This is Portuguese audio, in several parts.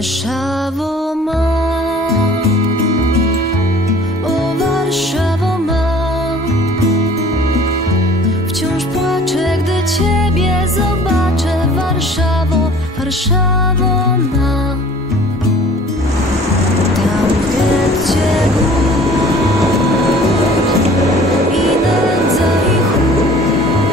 me chavo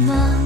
吗？